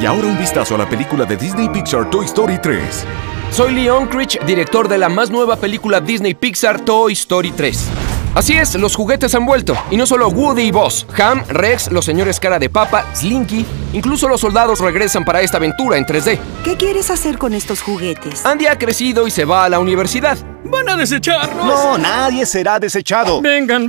Y ahora un vistazo a la película de Disney Pixar Toy Story 3. Soy Leon Critch, director de la más nueva película Disney Pixar Toy Story 3. Así es, los juguetes han vuelto. Y no solo Woody y Buzz, Ham, Rex, los señores cara de papa, Slinky, incluso los soldados regresan para esta aventura en 3D. ¿Qué quieres hacer con estos juguetes? Andy ha crecido y se va a la universidad. ¿Van a desecharnos? No, nadie será desechado. Vengan,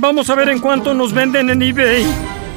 vamos a ver en cuánto nos venden en eBay.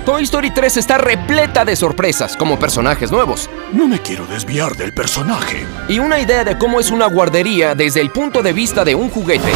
Toy Story 3 está repleta de sorpresas, como personajes nuevos. No me quiero desviar del personaje. Y una idea de cómo es una guardería desde el punto de vista de un juguete.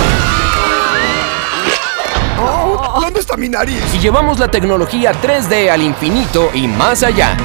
Oh, ¿Dónde está mi nariz? Y llevamos la tecnología 3D al infinito y más allá.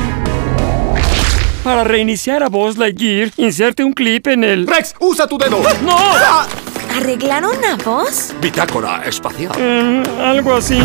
Para reiniciar a Buzz Lightyear, inserte un clip en el... ¡Rex, usa tu dedo! ¡No! ¿Arreglaron a vos? Bitácora espacial. Eh, algo así.